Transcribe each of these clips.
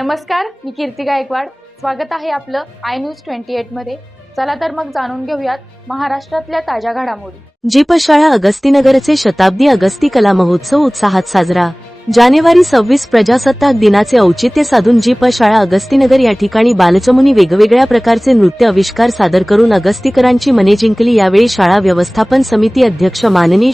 नमस्कार मी कीर्ती गायकवाड. स्वागत आहे आपलं आय न्यूज ट्वेंटी एटमध्ये. चला तर मग जाणून घेऊयात महाराष्ट्रातल्या ताज्या घडामोडी. जीप शाळा अगस्तीनगरचे शताब्दी अगस्ती कला महोत्सव उत्साहात साजरा. जानेवारी सव्वीस प्रजासत्ताक दिनाचे औचित्य साधून जीप शाळा अगस्तीनगर या ठिकाणी बालचमुनी वेगवेगळ्या प्रकारचे नृत्य आविष्कार सादर करून अगस्तीकरांची मने जिंकली यावेळी शाळा व्यवस्थापन समिती अध्यक्ष माननीय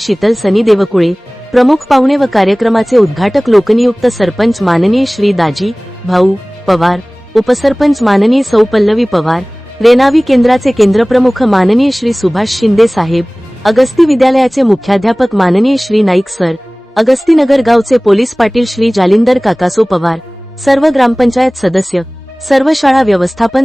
शीतल सनी देवकुळे प्रमुख पाहुणे व कार्यक्रमाचे उद्घाटक लोकनियुक्त सरपंच माननीय श्री दाजी भाऊ पवार उपसरपंच माननीय सौ पल्लवी पवार रेनावी केंद्राचे केंद्रप्रमुख माननीय श्री सुभाष शिंदे साहेब अगस्ती विद्यालयाचे मुख्याध्यापक माननीय श्री नाईक सर अगस्तीनगर गावचे पोलीस पाटील श्री जालिंदर काकासो पवार सर्व ग्रामपंचायत सदस्य सर्व शाळा व्यवस्थापन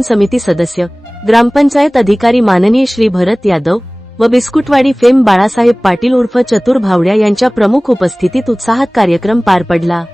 समिती सदस्य ग्रामपंचायत अधिकारी माननीय श्री भरत यादव व बिस्कुटवाडी फेम बाळासाहेब पाटील उर्फ चतुर भावड्या यांच्या प्रमुख उपस्थितीत उत्साहात कार्यक्रम पार पडला.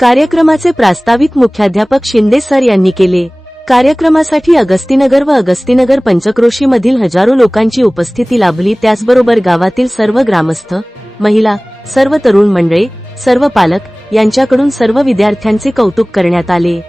कार्यक्रमाचे प्रास्ताविक मुख्याध्यापक शिंदे सर यांनी केले. कार्यक्रमासाठी अगस्तीनगर व अगस्तीनगर पंचक्रोशी मधील हजारो लोकांची उपस्थिती लाभली. त्याचबरोबर गावातील सर्व ग्रामस्थ महिला सर्व तरुण मंडळे सर्व पालक यांच्याकडून सर्व विद्यार्थ्यांचे कौतुक करण्यात आले.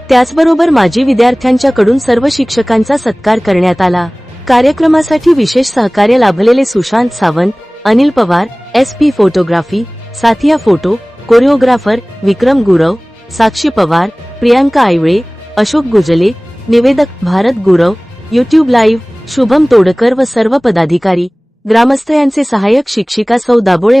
त्याचबरोबर माजी विद्यार्थ्यांच्याकडून सर्व शिक्षकांचा सत्कार करण्यात आला. कार्यक्रमासाठी विशेष सहकार्य लाभलेले Sushant Sawant Anil Pawar S P photography Sathiya photo choreographer Vikram Gurav Sakshi Pawar Priyanka Aywale Ashok Gujle निवेदक भारत गुरव युट्यूब लाईव्ह शुभम तोडकर व सर्व पदाधिकारी ग्रामस्थ यांचे सहाय्यक शिक्षिका सौ दाबोळे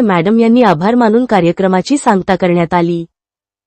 मॅडम यांनी आभार मानून कार्यक्रमाची सांगता करण्यात आली.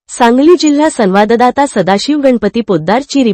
सांगली जिल्हा संवाददाता सदाशिव गणपती पोद्दारची रिपोर्ट.